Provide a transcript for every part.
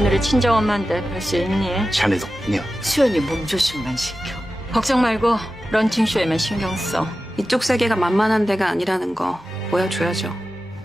며느리 친정엄마인데 볼수 있니? 자네도 그냥 수연이 몸조심만 시켜. 걱정 말고 런칭쇼에만 신경 써. 이쪽 세계가 만만한 데가 아니라는 거 보여줘야죠.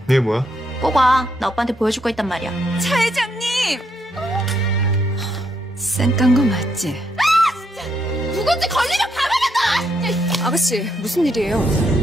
네 뭐야? 꼭 와. 나 오빠한테 보여줄 거 있단 말이야. 차 회장님! 쌩깐 거 맞지? 아! 진짜! 누군지 걸리면 가만히 둬! 아가씨, 무슨 일이에요?